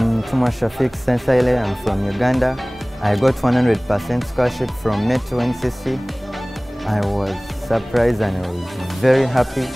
Shafiq Sensaile. I'm from Uganda. I got 100% scholarship from METU NCC. I was surprised and I was very happy.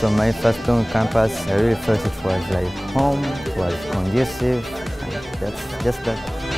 So my first on campus, I really felt it was like home, it was conducive, and that's just that.